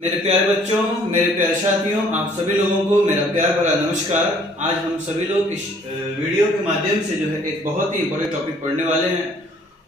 मेरे प्यारे बच्चों, मेरे प्यारे साथियों, आप सभी लोगों को मेरा प्यार भरा नमस्कार। आज हम सभी लोग इस वीडियो के माध्यम से जो है एक बहुत ही इंपॉर्टेंट टॉपिक पढ़ने वाले हैं।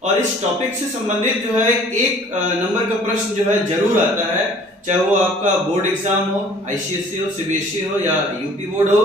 और इस टॉपिक से संबंधित जो है एक नंबर का प्रश्न जो है ज़रूर आता है। चाहे वो आपका बोर्ड एग्ज़ाम हो आईसीएससी हो सीबीएसई हो या यूपी बोर्ड हो,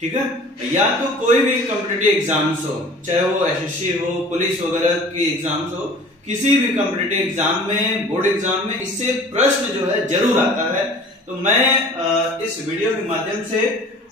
ठीक है? या तो कोई भी कॉम्पिटेटिव एग्ज़ाम्स हो, चाहे वो एसएससी हो, पुलिस वगैरह की एग्ज़ाम्स हो किसी भी कॉम्पिटेटिव एग्ज़ाम में बोर्ड एग्ज़ाम में इससे प्रश्न जो है ज़रूर आता है। तो मैं इस वीडियो के माध्यम से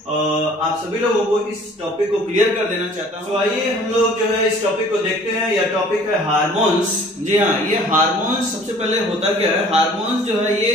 आप सभी लोगों को इस टॉपिक को क्लियर कर देना चाहता हूँ। तो आइए हम लोग जो है इस टॉपिक को देखते हैं। यह टॉपिक है हार्मोन्स जी हाँ ये हार्मोन्स सबसे पहले होता क्या है? हार्मोन्स जो है ये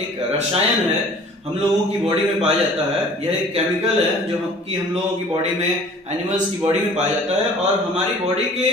एक रसायन है हम लोगों की बॉडी में पाया जाता है। यह एक केमिकल है जो की हम लोगों की बॉडी में एनिमल्स की बॉडी में पाया जाता है। और हमारी बॉडी के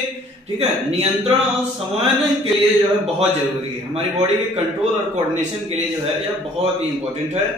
ठीक है? नियंत्रण और समन्वय के लिए जो है बहुत ज़रूरी है। हमारी बॉडी के कंट्रोल और कोऑर्डिनेशन के लिए जो है यह बहुत ही इंपॉर्टेंट है।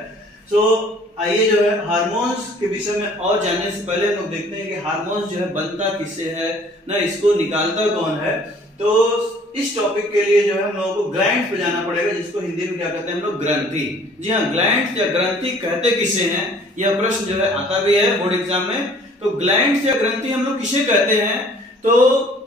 सो so, आइए जो है हार्मोन्स के विषय में और जानने से पहले हम देखते हैं कि हार्मोन्स जो है बनता किससे है ना इसको निकालता कौन है? तो इस टॉपिक के लिए जो है हम लोगों को ग्लैंड पे जाना पड़ेगा जिसको हिंदी में क्या कहते हैं हम लोग? ग्रंथि। जी हाँ ग्लैंड या ग्रंथि कहते किसे हैं? यह प्रश्न जो है आता भी है बोर्ड एग्ज़ाम में। तो ग्लैंड या ग्रंथि हम लोग किसे कहते हैं? तो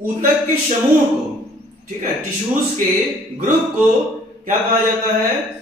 ऊतक के समूह को ठीक है टिश्यूज के ग्रुप को क्या कहा जाता है?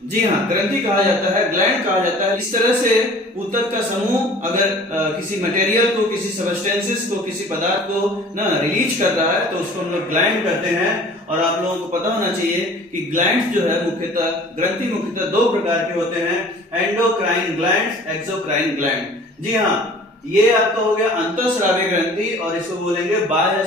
जी हाँ ग्रंथि कहा जाता है ग्लैंड कहा जाता है। इस तरह से ऊतक का समूह अगर आ, किसी मटेरियल को किसी सबस्टेंसेस को किसी पदार्थ को ना रिलीज़ कर रहा है तो उसको हम लोग ग्लैंड कहते हैं। और आप लोगों को पता होना चाहिए कि ग्लैंड जो है मुख्यतः ग्रंथि मुख्यतः दो प्रकार के होते हैं एंडोक्राइन ग्लैंड एक्सोक्राइन ग्लैंड जी हाँ ये आपका हो गया अंतस्रावी ग्रंथि और इसको बोलेंगे बाह्य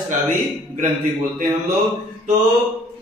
श्रावी ग्रंथि बोलते हैं हम लोग। तो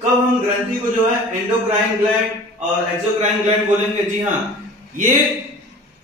कब हम ग्रंथि को जो है एंडोक्राइन ग्लैंड और एक्सोक्राइन ग्लैंड बोलेंगे? जी हाँ ये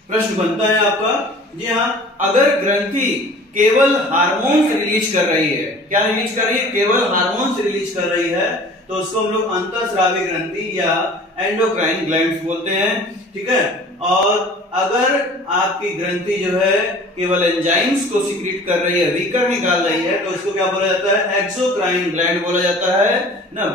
प्रश्न बनता है आपका। जी हाँ अगर ग्रंथि केवल हार्मोन्स रिलीज़ कर रही है, क्या रिलीज़ कर रही है? केवल हार्मोन्स रिलीज़ कर रही है तो उसको हम लोग अंतस्रावी ग्रंथि या एंडोक्राइन ग्लैंड बोलते हैं, ठीक है? और अगर आपकी ग्रंथि जो है केवल एंजाइम्स को सिक्रीट कर रही है वीकर निकाल रही है तो उसको क्या बोला जाता है? एक्सोक्राइन ग्लैंड बोला जाता है, ना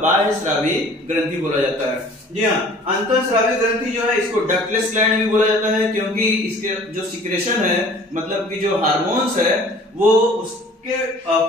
बाह्य श्रावी ग्रंथि बोला जाता है। जी हाँ अंतरस्रावी ग्रंथि जो है, इसको डक्टलेस ग्लैंड भी बोला जाता है, क्योंकि इसके जो सिक्रेशन है मतलब कि जो हार्मोन्स है, वो उस के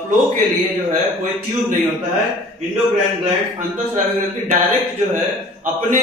फ्लो के लिए जो है कोई ट्यूब नहीं होता है। इंडोक्राइन ग्लैंड अंतस्रावी डायरेक्ट जो है अपने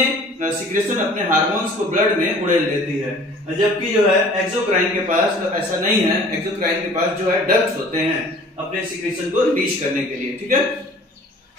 सिक्रेशन अपने हार्मोन्स को ब्लड में उड़ेल देती है। जबकि जो है एक्सोक्राइन के पास तो ऐसा नहीं है। एक्सोक्राइन के पास जो है डक्ट्स होते हैं अपने सिक्रेशन को रिलीज़ करने के लिए, ठीक है?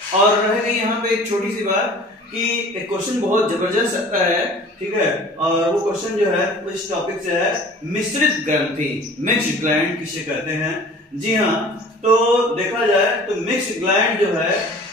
और रह गई यहाँ पे एक छोटी सी बात कि एक क्वेश्चन बहुत ज़बरदस्त आता है, ठीक है? और वो क्वेश्चन जो है इस टॉपिक से है, मिश्रित ग्रंथि मिक्स ग्लैंड किसे कहते हैं? जी हाँ तो देखा जाए तो मिक्स ग्लैंड जो है,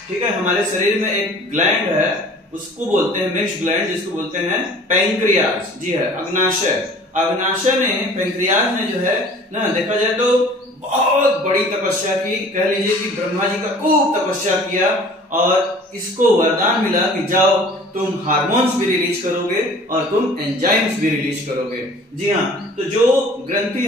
ठीक है, हमारे शरीर में एक ग्लैंड है, उसको बोलते हैं मिक्स ग्लैंड जिसको बोलते हैं पेंक्रियाज जी है, अग्नाशय। अग्नाशय ने पेंक्रियाज ने जो है, ना, देखा जाए तो बहुत बड़ी तपस्या की, कह लीजिए कि ब्रह्मा जी का खूब तपस्या किया और इसको वरदान मिला कि जाओ, तुम हार्मोन्स भी रिलीज़ करोगे और तुम एंजाइम्स भी रिलीज़ करोगे। जी हाँ तो जो ग्रंथि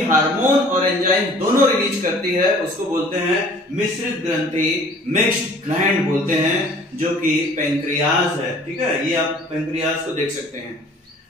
हार्मोन और एंजाइम दोनों रिलीज़ करती है, उसको बोलते हैं मिश्रित ग्रंथि, मिक्स्ड ग्लैंड बोलते हैं, जो कि पेंक्रियाज है। ठीक है, ये आप पेंक्रियाज को देख सकते हैं।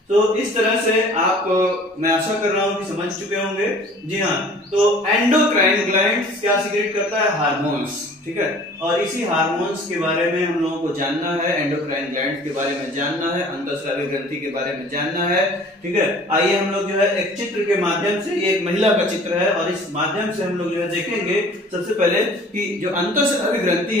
तो इस तरह से आप, मैं आशा कर रहा हूँ कि समझ चुके होंगे। जी हाँ तो एंडोक्राइन ग्लैंड क्या सिक्रेट करता है? हार्मोन्स। ठीक है? और इसी हार्मोन्स के बारे में हम लोगों को जानना है एंडोक्राइन ग्लैंड के बारे में जानना है, अंतस्रावी ग्रंथि के बारे में जानना है, ठीक है? आइए हम लोग जो है एक चित्र के माध्यम से एक महिला का चित्र है, और इस माध्यम से हम लोग जो है देखेंगे सबसे पहले कि जो अंतस्रावी ग्रंथि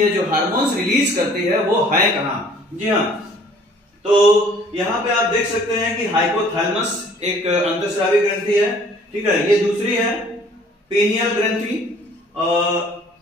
है, जो हार्मोन्स रिलीज़ करती है, वो है कहा? जी हाँ। तो यहाँ पे आप देख सकते हैं कि हाइपोथैलमस एक अंतस्रावी ग्रंथि है, ठीक है? ये दूसरी है पेनियल ग्रंथि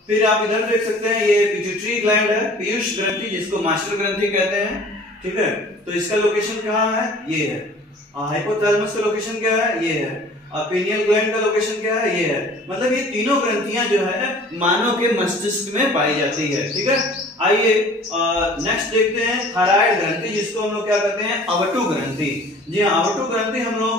फिर आप इधर देख सकते हैं, ये पिट्यूटरी ग्लैंड है, पीयूष ग्रंथि जिसको मास्टर ग्रंथि कहते हैं, ठीक है? तो इसका लोकेशन कहाँ है? ये है। हाइपोथैलेमस का लोकेशन क्या है? ये है। और पेनियल ग्लैंड का लोकेशन क्या है? ये है। मतलब ये तीनों ग्रंथियाँ जो है, मानव के मस्तिष्क में पाई जाती है, ठीक है? आइए नेक्स्ट देखते हैं थायराइड ग्रंथि, जिसको हम लोग क्या कहते हैं? अवटु ग्रंथि। जी हाँ अवटु ग्रंथि हम लोगों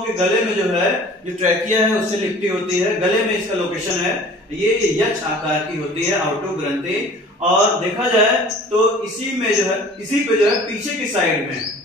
के गले में जो है, जो ट्रैकिया है, उससे लिपटी होती है। गले में इसका लोकेशन है। ये यक्ष आकार की होती है अवटु ग्रंथि। और देखा जाए तो इसी में जो है, इसी पे जो है, पीछे की साइड में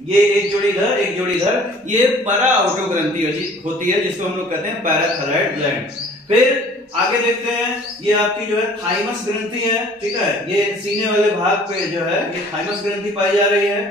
ये एक जोड़ी इधर एक जोड़ी इधर ये परा ऑटो ग्रंथि होती है, जिसको हम लोग कहते हैं पैराथायराइड ग्लैंड फिर आगे देखते हैं, ये आपकी जो है थाइमस ग्रंथि है, ठीक है? ये सीने वाले भाग पे जो है, ये थाइमस ग्रंथि पाई जा रही है.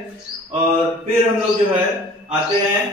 और फिर हम लोग जो है, आते हैं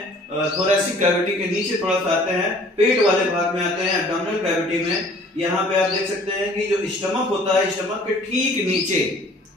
थोरेसिक कैविटी के नीचे, थोड़ा सा आते हैं, पेट वाले भाग में आते हैं एब्डोमिनल कैविटी में. यहाँ पे आप देख सकते हैं कि जो स्टमक होता है स्टमक के ठीक नीचे,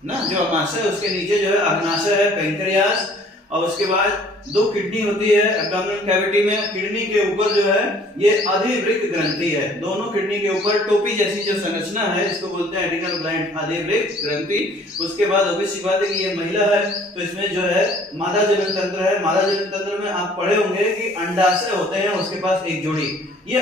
ना, जो अमाशय उसके नीचे जो है अग्नाशय है पेंक्रियास और उसके बाद दो किडनी होती है एब्डोमिनल कैविटी में, किडनी के ऊपर जो है, ये अधिवृक्त ग्रंथि है। दोनों किडनी के ऊपर टोपी जैसी जो संरचना है, इसको बोलते हैं एडिकल ग्लैंड अधिवृक्त ग्रंथि। उसके बाद ओबीसी बात है कि ये महिला है तो इसमें जो है, मादा जनन तंत्र है। मादा जनन तंत्र में आप पढ़े होंगे कि अंडाशय होते हैं, उसके पास एक जोड़ी। ये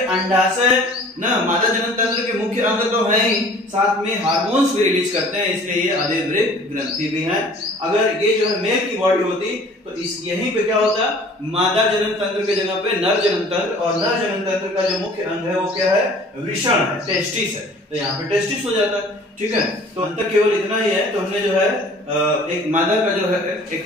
अंडाशय ना मादा जनन तंत्र के मुख्य अंग तो है ही। साथ में हार्मोन्स भी रिलीज़ करते हैं, इसलिए ये अधिवृत ग्रंथि भी है। अगर ये जो है मेल की बॉडी होती तो इस यहीं पे क्या होता? मादा जनन तंत्र के जगह पे नर जनन तंत्र और नर जनन तंत्र का जो मुख्य अंग है, वो क्या है? वृषण है टेस्टिस है। तो यहाँ पे टेस्टिस हो जाता है। ठीक है? तो अंतर केवल इतना ही है। तो हमने जो है एक मादा का जो है, एक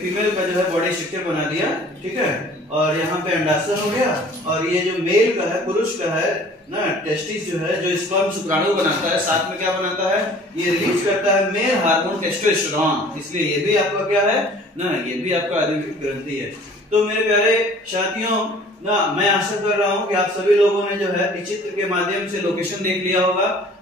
फीमेल का जो है बॉडी स्ट्रक्चर बना दिया, ठीक है? और यहाँ पे अंडाशय हो गया, और ये जो मेल का है, पुरुष का है, ना टेस्टिस जो है, जो स्पर्म शुक्राणु बनाता है, साथ में क्या बनाता है? ये रिलीज़ करता है मेल हार्मोन टेस्टोस्टेरोन इसलिए ये भी आपका क्या है? ना, ये भी आपका अधिक ग्रंथि है। तो मेरे प्यारे साथियों ना, मैं आशा कर रहा हूँ कि आप सभी लोगों ने जो है इस चित्र के माध्यम से लोकेशन देख लिया होगा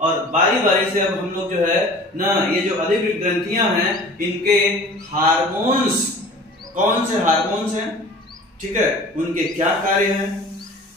और बारी बारी से अब हम लोग जो है ना, ये जो अधिकृत ग्रंथियाँ हैं, इनके हार्मोन्स, कौन से हार्मोन्स हैं? ठीक है, उनके क्या कार्य हैं?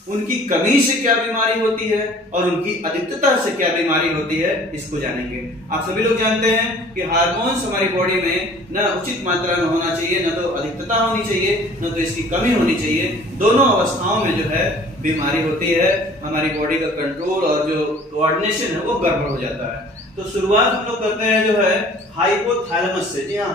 उनकी कमी से क्या बीमारी होती है और उनकी अधिकता से क्या बीमारी होती है, इसको जानेंगे। आप सभी लोग जानते हैं कि हार्मोन्स हमारी बॉडी में न उचित मात्रा में होना चाहिए, न तो अधिकता होनी चाहिए, न तो इसकी कमी होनी चाहिए। दोनों अवस्थाओं में जो है बीमारी होती है, हमारी बॉडी का कंट्रोल और जो कोऑर्डिनेशन है वो गड़बड़ हो जाता है। तो शुरुआत हम लोग करते हैं जो है हाइपोथैलेमस से। जी हाँ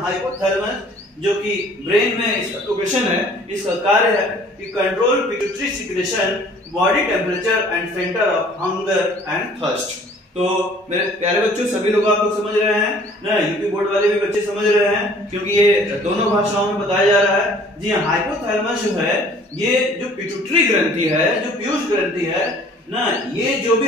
हाइपोथैलेमस जो कि ब्रेन में इसका लोकेशन है, इसका कार्य है कि control pituitary secretion body temperature and centre of hunger and thirst तो मेरे प्यारे बच्चों, सभी लोग आप लोग समझ रहे हैं? ना यूपी बोर्ड वाले भी बच्चे समझ रहे हैं, क्योंकि ये दोनों भाषाओं में बताया जा रहा है। जी हाइपोथैलेमस जो है, ये जो पिट्यूटरी ग्रंथि है, जो पीयूष ग्रंथि है ना, ये जो भी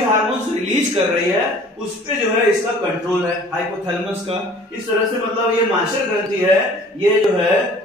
हार्मोन्स रिलीज़ कर रही है, उस पर जो है इसका कंट्रोल है हाइपोथैलेमस का। इस तरह से मतलब ये मास्टर ग्रंथि है, ये जो है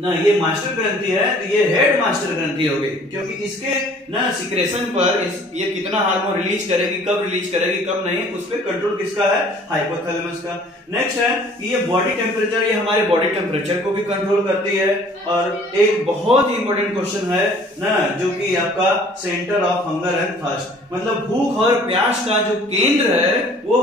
ना ये मास्टर ग्रंथि है तो ये हेड मास्टर ग्रंथि हो गई क्योंकि इसके ना सिक्रेशन पर इस, ये कितना हार्मोन रिलीज़ करेगी कब रिलीज़ करेगी कब नहीं उस पर कंट्रोल किसका है? हाइपोथैलेमस का। नेक्स्ट है कि ये बॉडी टेम्परेचर ये हमारे बॉडी टेम्परेचर को भी कंट्रोल करती है और एक बहुत ही इंपॉर्टेंट क्वेश्चन है ना जो कि आपका centre of hunger and thirst मतलब भूख और प्यास का जो केंद्र है वो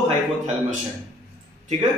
हाइपोथैलेमस है। ठीक है?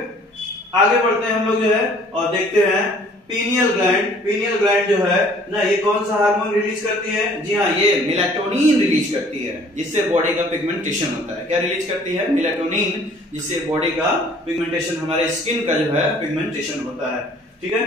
आगे बढ़ते हैं हम लोग जो है और देखते हैं पीनियल ग्लैंड पीनियल ग्लैंड जो है, ना, ये कौन सा हार्मोन रिलीज़ करती है? जी हाँ ये मिलेटोनिन रिलीज़ करती है, जिससे बॉडी का पिगमेंटेशन होता है। क्या रिलीज़ करती है? मिलेटोनिन जिससे बॉडी का पिगमेंटेशन हमारे स्किन का जो है पिगमेंटेशन होता है। ठीक है?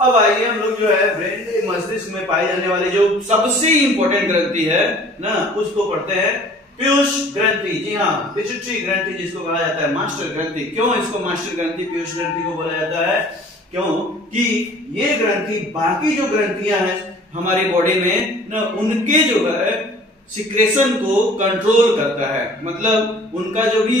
अब आइए हम लोग जो है ब्रेन मस्तिष्क में पाई जाने वाली जो सबसे इंपॉर्टेंट ग्रंथि है, ना, उसको पढ़ते हैं। पीयूष ग्रंथि। जी हाँ पिचुट्री ग्रंथि जिसको कहा जाता है, मास्टर ग्रंथि। क्यों इसको मास्टर ग्रंथि, पीयूष ग्रंथि को बोला जाता है? क्यों? कि ये ग्रंथि, बाकी जो ग्रंथियाँ हैं, हमारी बॉडी में न उनके जो है सिक्रेशन को कंट्रोल करता है। मतलब उनका जो भी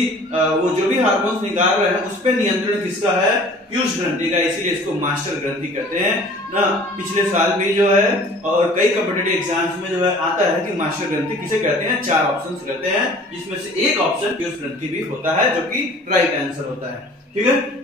वो जो भी हार्मोन्स निकाल रहे हैं, उस पर नियंत्रण किसका है? पीयूष ग्रंथि का, इसीलिए इसको मास्टर ग्रंथि कहते हैं। ना, पिछले साल भी जो है, और कई कॉम्पिटेटिव एग्ज़ाम्स में जो है, आता है कि मास्टर ग्रंथि किसे कहते हैं? चार ऑप्शन कहते हैं, जिसमें से एक ऑप्शन पीयूष ग्रंथि भी होता है, जो की राइट आंसर होता है। ठीक है?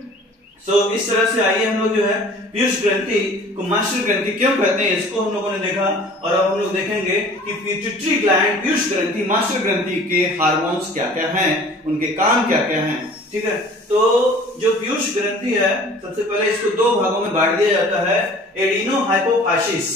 सो so, इस तरह से आइए हम लोग जो है पीयूष ग्रंथि को मास्टर ग्रंथि क्यों कहते हैं इसको हम लोगों ने देखा और अब हम लोग देखेंगे कि पिट्यूटरी ग्लैंड पीयूष ग्रंथि मास्टर ग्रंथि के हार्मोन्स क्या क्या हैं उनके काम क्या क्या हैं ठीक है? तो जो पीयूष ग्रंथि है सबसे पहले इसको दो भागों में बांट दिया जाता है एडिनो हाइपोफासिस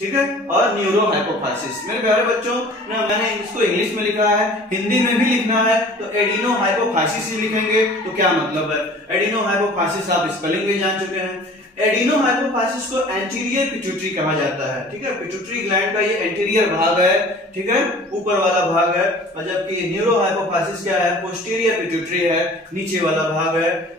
ठीक है? और न्यूरो हाइपोफाइसिस मेरे प्यारे बच्चों, ना, मैंने इसको इंग्लिश में लिखा है, हिंदी में भी लिखना है तो एडिनो हाइपोफाइसिस ही लिखेंगे तो क्या मतलब है? एडिनो हाइपोफाइसिस आप स्पेलिंग भी जान चुके हैं। एडिनो हाइपोफाइसिस को एंटीरियर पिट्यूटरी कहा जाता है, ठीक है? पिट्यूटरी ग्लैंड का ये एंटीरियर भाग है, ठीक है? ऊपर वाला भाग है, और जबकि न्यूरो हाइपोफाइसिस क्या है? पोस्टीरियर पिट्यूटरी है, नीचे वाला भाग है।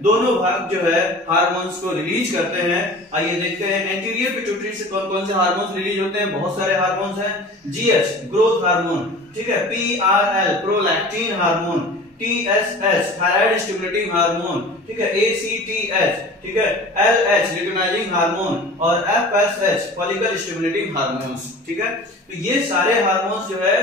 दोनों भाग जो है हार्मोन्स को रिलीज़ करते हैं। आइए देखते हैं एंटीरियर पिट्यूटरी से कौन कौन से हार्मोन्स रिलीज़ होते हैं? बहुत सारे हार्मोन्स हैं। जीएच ग्रोथ हार्मोन ठीक है? P R L prolactin hormone T S H thyroid stimulating hormone ठीक है? ए सी टी एच ठीक है? एल एच रिकग्नाइजिंग हार्मोन और F S H follicle stimulating hormones ठीक है? तो ये सारे हार्मोन्स जो है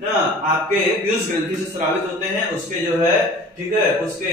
ना, आपके पीयूष ग्रंथि से स्रावित होते हैं, उसके जो है, ठीक है? उसके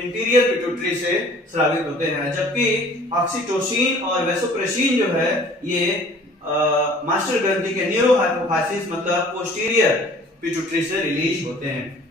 इंटीरियर पिट्यूटरी से स्रावित होते हैं। जबकि ऑक्सीटोसिन और वेसोप्रेसिन जो है, ये मास्टर ग्रंथि के न्यूरो मतलब पोस्टीरियर पिट्यूटरी से रिलीज़ होते हैं।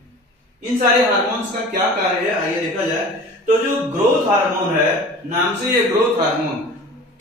इन सारे हार्मोन्स का क्या कार्य है? आइए देखा जाए। तो जो ग्रोथ हार्मोन है, नाम से ये ग्रोथ हार्मोन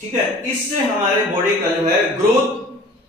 ठीक है? इससे हमारे बॉडी का जो है ग्रोथ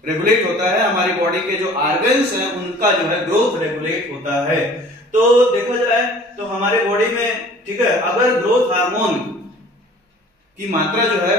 रेगुलेट होता है। हमारी बॉडी के जो ऑर्गन्स हैं, उनका जो है ग्रोथ रेगुलेट होता है। तो देखा जाए तो हमारे बॉडी में, ठीक है, अगर ग्रोथ हार्मोन की मात्रा जो है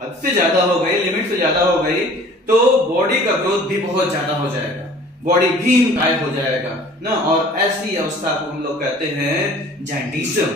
हद से ज़्यादा हो गई लिमिट से ज़्यादा हो गई तो बॉडी का ग्रोथ भी बहुत ज़्यादा हो जाएगा। बॉडी भीम गायब हो जाएगा, ना? और ऐसी अवस्था को हम लोग कहते हैं जैंटिज्म।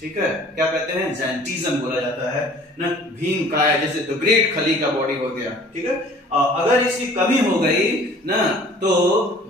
ठीक है? क्या कहते हैं? जैंटिज्म बोला जाता है, ना? भीम काय जैसे तो ग्रेट खली का बॉडी हो गया। ठीक है? अगर इसकी कमी हो गई, ना तो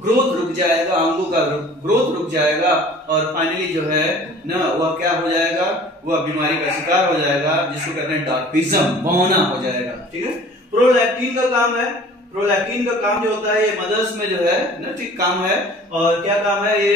ग्रोथ रुक जाएगा, अंगों का ग्रोथ रुक जाएगा, और फाइनली जो है, ना, वह क्या हो जाएगा? वह बीमारी का शिकार हो जाएगा, जिसको कहते हैं डार्पिज्म बौना हो जाएगा। ठीक है? प्रोलैक्टिन का काम है प्रोलैक्टिन का काम जो होता है, ये मदर्स में जो है, ना, ठीक काम है। और क्या काम है, ये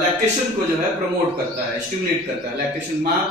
लैक्टेशन को जो है प्रमोट करता है स्टिमुलेट करता है। लैक्टेशन माँ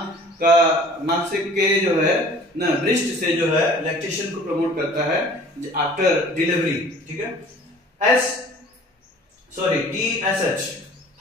का, मानसिक के जो है, ना ब्रिस्ट से जो है लैक्टेशन को प्रमोट करता है आफ्टर डिलीवरी ठीक है? S sorry T S H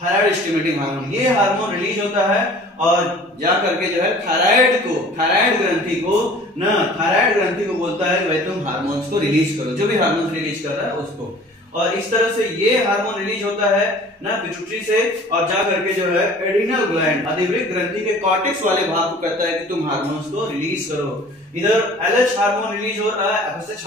thyroid stimulating hormone ये हार्मोन रिलीज़ होता है। और जा करके जो है थायराइड को थायराइड ग्रंथि को ना, थायराइड ग्रंथि को बोलता है भाई तुम हार्मोन्स को रिलीज़ करो, जो भी हार्मोन रिलीज़ कर रहा है उसको। और इस तरह से ये हार्मोन रिलीज़ होता है, ना पिट्यूटरी से, और जा करके जो है एडिनल ग्लैंड अधिवृत ग्रंथि के कॉर्टेक्स वाले भाग को कहता है कि तुम हार्मोन्स को रिलीज़ करो। इधर एलएच हार्मोन रिलीज़ हो रहा है एफएसएच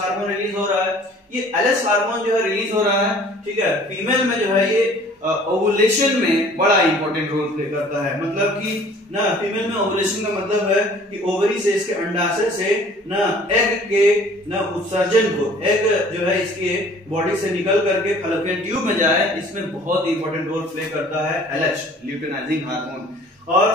हार्मोन रिलीज़ हो रहा है। ये एलएस हार्मोन जो है रिलीज़ हो रहा है, ठीक है? फीमेल में जो है ये ओवुलेशन में बड़ा इंपॉर्टेंट रोल प्ले करता है। मतलब कि ना फीमेल में ओवुलेशन का मतलब है कि ओवरी से इसके अंडाशय से ना एग के ना उत्सर्जन को एग जो है इसके बॉडी से निकल करके फलोपियन ट्यूब में जाए, इसमें बहुत इंपॉर्टेंट रोल प्ले करता है एलएच ल्यूटेनाइजिंग हार्मोन और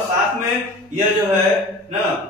साथ में यह जो है ना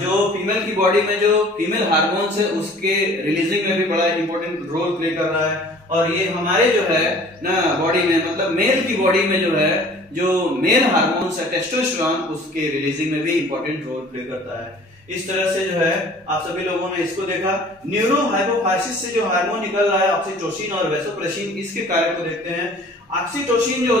जो फीमेल की बॉडी में जो फीमेल हार्मोन्स है, उसके रिलीजिंग में भी बड़ा इंपॉर्टेंट रोल प्ले कर रहा है। और ये हमारे जो है ना बॉडी में मतलब मेल की बॉडी में जो है, जो मेल हार्मोन्स है टेस्टोस्टेरोन उसके रिलीजिंग में भी इंपॉर्टेंट रोल प्ले करता है। इस तरह से जो है, आप सभी लोगों ने इसको देखा। न्यूरो हाइपोफाइसिस से जो हार्मोन निकल रहा है ऑक्सीटोसिन और वेसोप्रेसिन इसके कार्य को देखते हैं। ऑक्सीटोसिन जो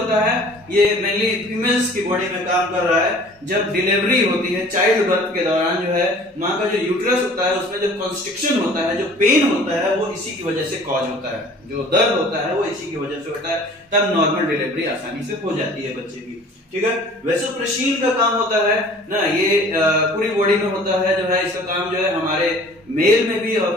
होता है, ये मेनली फीमेल्स की बॉडी में काम कर रहा है। जब डिलीवरी होती है चाइल्ड बर्थ के दौरान जो है, माँ का जो यूट्रस होता है, उसमें जो कॉन्स्ट्रिक्शन होता है, जो पेन होता है, वो इसी की वजह से कॉज होता है। जो दर्द होता है, वो इसी की वजह से होता है। तब नॉर्मल डिलीवरी आसानी से हो जाती है बच्चे की। ठीक है? वैसोप्रेसिन का काम होता है, ना, ये पूरी बॉडी में होता है, जो है, इसका काम जो है, हमारे मेल में भी और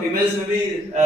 फीमेल्स में भी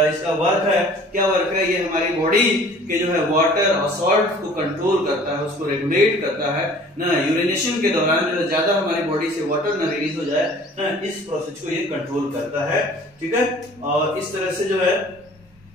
इसका वर्क है। क्या वर्क है? ये हमारी बॉडी के जो है वाटर और सॉल्ट को कंट्रोल करता है, उसको रेगुलेट करता है। ना यूरिनेशन के दौरान जो है ज़्यादा हमारी बॉडी से वाटर ना रिलीज़ हो जाए, ना इस प्रोसेस को ये कंट्रोल करता है। ठीक है? और इस तरह से जो है,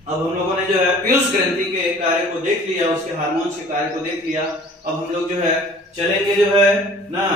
अब हम लोगों ने जो है पीयूष ग्रंथि के कार्य को देख लिया, उसके हार्मोन्स के कार्य को देख लिया। अब हम लोग जो है चलेंगे जो है, ना,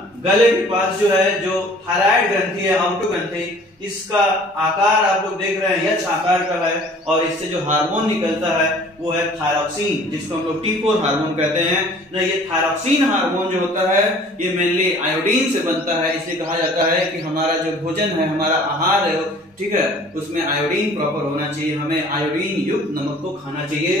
गले के पास जो है, जो थायराइड ग्रंथि है ऑप्टो ग्रंथि इसका आकार आप लोग देख रहे हैं यक्ष आकार का है और इससे जो हार्मोन निकलता है, वो है थायरोक्सिन, जिसको हम लोग टी फोर हार्मोन कहते हैं। ना, ये थायरोक्सिन हार्मोन जो होता है, ये मेनली आयोडीन से बनता है, इसलिए कहा जाता है कि हमारा जो भोजन है, हमारा आहार है ठीक है? उसमें आयोडीन प्रॉपर होना चाहिए, हमें आयोडीन युक्त नमक को खाना चाहिए।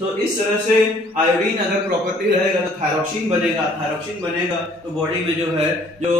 तो इस तरह से आयोडीन अगर प्रॉपर्टी रहेगा तो थायरोक्सिन बनेगा। थायरोक्सिन बनेगा तो बॉडी में जो है, जो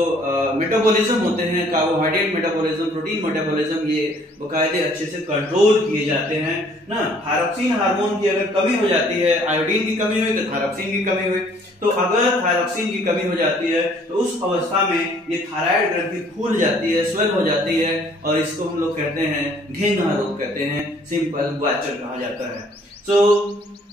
मेटाबॉलिज्म होते हैं कार्बोहाइड्रेट मेटाबॉलिज्म प्रोटीन मेटाबॉलिज्म ये बकायदे अच्छे से कंट्रोल किए जाते हैं, ना? थायरोक्सिन हार्मोन की अगर कमी हो जाती है आयोडीन की कमी हुई तो थायरोक्सिन की कमी हुई। तो अगर थायरोक्सिन की कमी हो जाती है तो उस अवस्था में ये थायराइड ग्रंथि फूल जाती है स्वेल हो जाती है और इसको हम लोग कहते हैं घेंगा रोग कहते हैं सिंपल ग्वाचर कहा जाता है। सो so,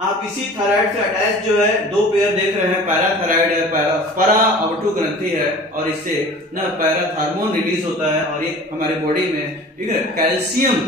आप इसी थायराइड से अटैच जो है दो पेयर देख रहे हैं पैरा थायराइड है पैरा परा अवटू ग्रंथि है और इससे ना पैरा हार्मोन रिलीज़ होता है और ये हमारे बॉडी में ठीक है कैल्शियम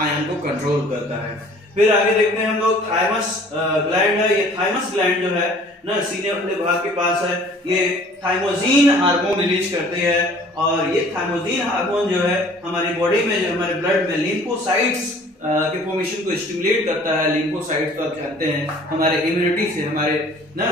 आयन को कंट्रोल करता है। फिर आगे देखते हैं हम लोग थाइमस ग्लैंड है, ये थाइमस ग्लैंड जो है, ना सीने वाले भाग के पास है, ये थाइमोजीन हार्मोन रिलीज़ करती है, और ये थाइमोजीन हार्मोन जो है, हमारी बॉडी में जो हमारे ब्लड में लिम्फोसाइट्स के फॉर्मेशन को स्टिमुलेट करता है लिम्फोसाइट्स तो आप जानते हैं, हमारे इम्यूनिटी से, हमारे, ना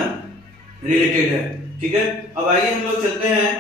रिलेटेड है, ठीक है? अब आइए हम लोग चलते हैं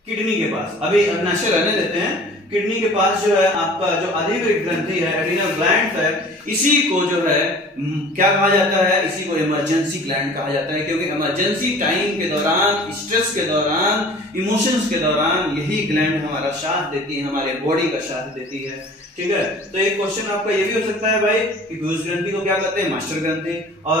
किडनी के पास, अभी नशे रहने देते हैं। किडनी के पास जो है, आपका जो अधिवृत ग्रंथि है एडिनल ग्लैंड है, इसी को जो है क्या कहा जाता है? इसी को इमरजेंसी ग्लैंड कहा जाता है, क्योंकि इमरजेंसी टाइम के दौरान स्ट्रेस के दौरान इमोशंस के दौरान यही ग्लैंड हमारा साथ देती है, हमारे बॉडी का साथ देती है। ठीक है? तो एक क्वेश्चन आपका ये भी हो सकता है भाई, कि पीयूष ग्रंथि को क्या कहते हैं? मास्टर ग्रंथि। और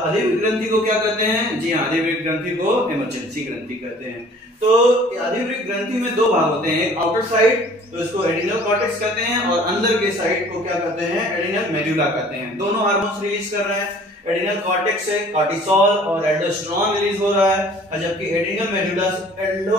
अधिवृत ग्रंथि को क्या कहते हैं? जी हाँ अधिवृत ग्रंथि को इमरजेंसी ग्रंथि कहते हैं। तो अधिवृत ग्रंथि में दो भाग होते हैं आउटर साइड तो इसको एडिनल कॉर्टेक्स कहते हैं और अंदर के साइड को क्या कहते हैं? एडिनल मेड्यूला कहते हैं। दोनों हार्मोन्स रिलीज़ कर रहे हैं। एडिनल कॉर्टेक्स से कॉर्टिसोल और एल्डोस्टेरोन रिलीज़ हो रहा है जबकि एडिनल मेड्यूला से एल्डो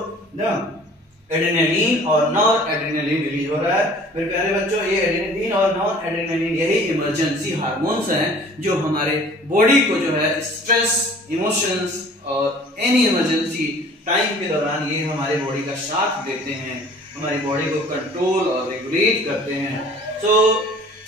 एड्रेनलिन और नॉन एड्रेनलिन रिलीज़ हो रहा है। मेरे प्यारे बच्चों, ये एड्रेनलिन और नॉन एड्रेनलिन यही इमरजेंसी हार्मोन्स हैं जो हमारे बॉडी को जो है स्ट्रेस इमोशंस और एनी इमरजेंसी टाइम के दौरान ये हमारे बॉडी का साथ देते हैं। हमारी बॉडी को कंट्रोल और रेगुलेट करते हैं। तो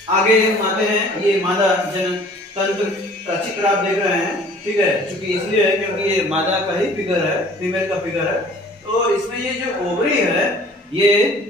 आगे हम आते हैं। ये मादा जन तंत्र का चित्र आप देख रहे हैं, ठीक है? चूँकि इसलिए है क्योंकि ये मादा का ही फिगर है फीमेल का फिगर है। तो इसमें ये जो ओवरी है, ये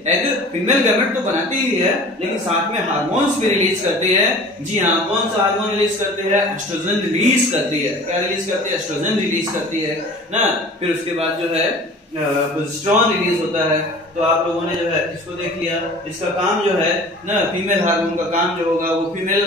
एग फीमेल गैमेट तो बनाती ही है, लेकिन साथ में हार्मोन्स भी रिलीज़ करती है। जी हाँ कौन सा हार्मोन रिलीज़ करती है? एस्ट्रोजन रिलीज़ करती है। क्या रिलीज़ करती है? एस्ट्रोजन रिलीज़ करती है। ना? फिर उसके बाद जो है स्ट्रॉन रिलीज़ होता है। तो आप लोगों ने जो है इसको देख लिया। इसका काम जो है, ना फीमेल हार्मोन का काम जो होगा, वो फीमेल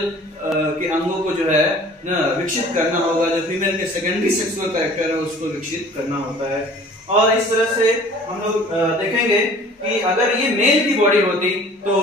के अंगों को जो है, ना विकसित करना होगा। जो फीमेल के सेकेंडरी सेक्सुअल कैरेक्टर है, उसको विकसित करना होता है। और इस तरह से हम लोग देखेंगे कि अगर ये मेल की बॉडी होती तो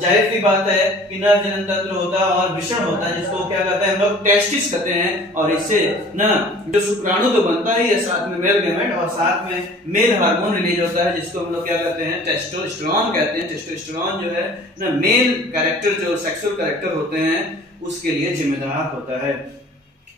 ज़ाहिर सी बात है कि नर जनन तंत्र होता और विषण होता, जिसको क्या कहते हैं, हम लोग टेस्टिस कहते हैं, और इससे न, जो शुक्राणु तो बनता ही है, साथ में मेल गैमेट और साथ में मेल हार्मोन रिलीज़ होता है, जिसको हम लोग क्या कहते हैं टेस्टोस्टेरोन कहते हैं। टेस्टोस्टेरोन जो है, ना मेल कैरेक्टर जो सेक्सुअल कैरेक्टर होते हैं, उसके लिए जिम्मेदार होता है।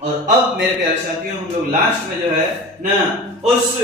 और अब मेरे प्यारे साथियों, हम लोग लास्ट में जो है, ना, उस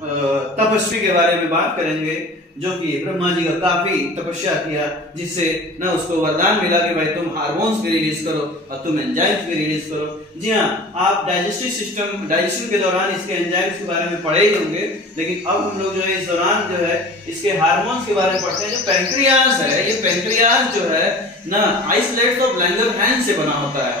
तपस्वी के बारे में बात करेंगे, जो कि ब्रह्मा जी का काफ़ी तपस्या किया, जिससे ना उसको वरदान मिला कि भाई तुम हार्मोन्स भी रिलीज़ करो और तुम एंजाइम्स भी रिलीज़ करो। जी हाँ आप डाइजेस्टिव सिस्टम डाइजेशन के दौरान इसके एंजाइम्स के बारे में पढ़े ही होंगे, लेकिन अब हम लोग जो है इस दौरान जो है, इसके हार्मोन्स के बारे में पढ़ते हैं, जो पेंक्रियाज है, ये पेंक्रियाज जो है ना आइसोलेट ऑफ़ लैंगर से बना होता है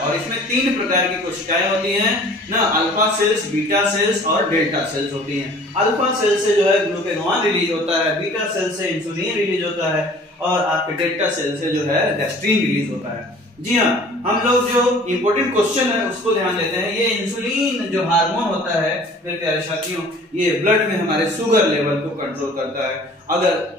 और इसमें तीन प्रकार की कोशिकाएँ होती हैं। ना अल्फ़ा सेल्स बीटा सेल्स और डेल्टा सेल्स होती हैं। अल्फ़ा सेल से जो है ग्लूकेगॉन रिलीज़ होता है बीटा सेल से इंसुलिन रिलीज़ होता है और आपके डेल्टा सेल से जो है गैस्ट्रीन रिलीज़ होता है। जी हाँ हम लोग जो इंपॉर्टेंट क्वेश्चन है, उसको ध्यान देते हैं। ये इंसुलिन जो हार्मोन होता है, मेरे प्यारे साथियों, ये ब्लड में हमारे शुगर लेवल को कंट्रोल करता है। अगर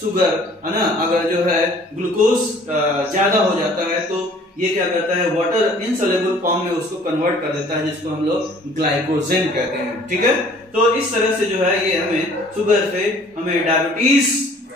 शुगर है ना? अगर जो है ग्लूकोज ज़्यादा हो जाता है तो ये क्या करता है? वाटर इनसोलेबल फॉर्म में उसको कन्वर्ट कर देता है जिसको हम लोग ग्लाइकोजेन कहते हैं। ठीक है? तो इस तरह से जो है ये हमें शुगर से हमें डायबिटीज़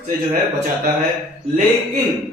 से जो है बचाता है। लेकिन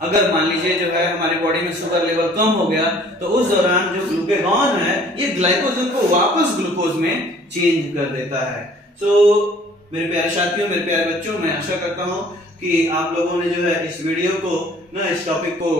अगर मान लीजिए जो है हमारी बॉडी में शुगर लेवल कम हो गया तो उस दौरान जो ग्लूकेगॉन है ये ग्लाइकोजन को वापस ग्लूकोज में चेंज कर देता है। सो so, मेरे प्यारे साथियों, मेरे प्यारे बच्चों, मैं आशा करता हूँ कि आप लोगों ने जो है इस वीडियो को, ना, इस टॉपिक को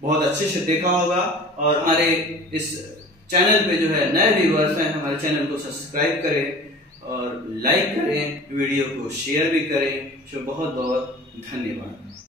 बहुत अच्छे से देखा होगा और हमारे इस चैनल पे जो है नए व्यूवर्स हैं, हमारे चैनल को सब्सक्राइब करें और लाइक करें, वीडियो को शेयर भी करें। बहुत बहुत धन्यवाद।